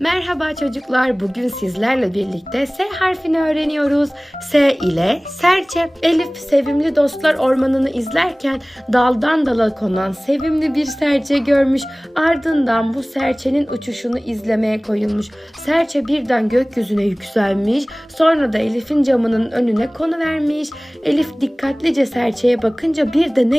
Merhaba çocuklar. Bugün sizlerle birlikte S harfini öğreniyoruz. S ile serçe. Elif sevimli dostlar ormanını izlerken daldan dala konan sevimli bir serçe görmüş. Ardından bu serçenin uçuşunu izlemeye koyulmuş. Serçe birden gökyüzüne yükselmiş. Sonra da Elif'in camının önüne konuvermiş. Elif dikkatlice serçeye bakınca bir de ne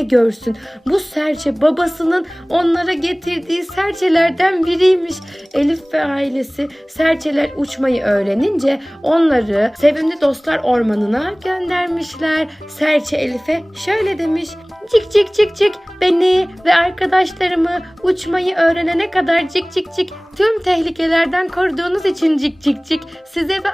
görsün? Bu serçe babasının onlara getirdiği serçelerden biriymiş. Elif ve ailesi serçeler uçmayı öğrenince onları sevimli dostlar ormanına göndermişler. Serçe Elif'e şöyle demiş. Cik cik cik cik beni ve arkadaşlarımı uçmayı öğrenene kadar cik cik cik tüm tehlikelerden koruduğunuz için cik cik cik size ve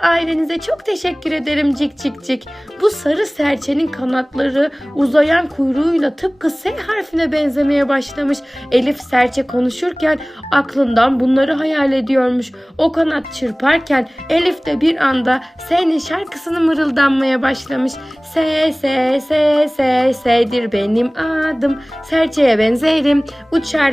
ailenize çok teşekkür ederim cik cik cik. Bu sarı serçenin kanatları uzayan kuyruğuyla tıpkı S harfine benzemeye başlamış. Elif serçe konuşurken aklından bunları hayal ediyormuş. O kanat çırparken Elif de bir anda S'nin şarkısını mırıldanmaya başlamış. S, S, S, S, S'dir benim adım. Serçeye benzerim, uçar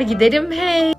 giderim hey.